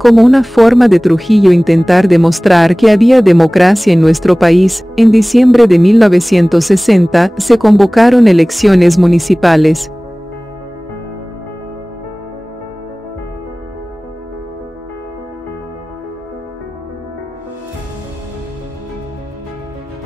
como una forma de Trujillo intentar demostrar que había democracia en nuestro país, en diciembre de 1960 se convocaron elecciones municipales.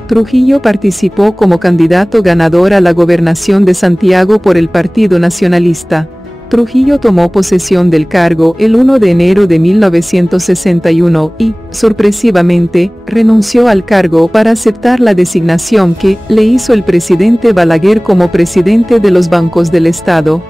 Trujillo participó como candidato ganador a la gobernación de Santiago por el Partido Nacionalista. Trujillo tomó posesión del cargo el 1 de enero de 1961 y, sorpresivamente, renunció al cargo para aceptar la designación que le hizo el presidente Balaguer como presidente de los bancos del Estado.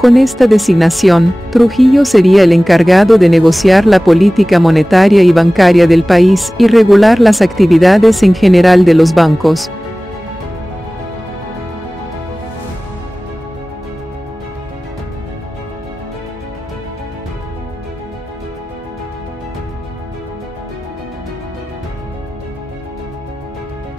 Con esta designación, Trujillo sería el encargado de negociar la política monetaria y bancaria del país y regular las actividades en general de los bancos.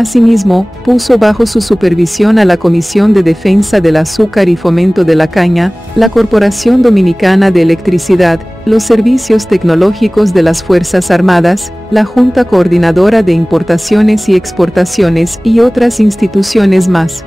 Asimismo, puso bajo su supervisión a la Comisión de Defensa del Azúcar y Fomento de la Caña, la Corporación Dominicana de Electricidad, los servicios tecnológicos de las Fuerzas Armadas, la Junta Coordinadora de Importaciones y Exportaciones y otras instituciones más.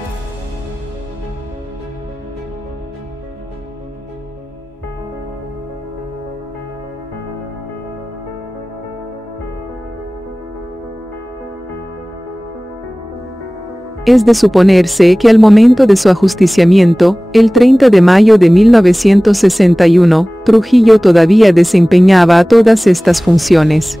Es de suponerse que al momento de su ajusticiamiento, el 30 de mayo de 1961, Trujillo todavía desempeñaba todas estas funciones.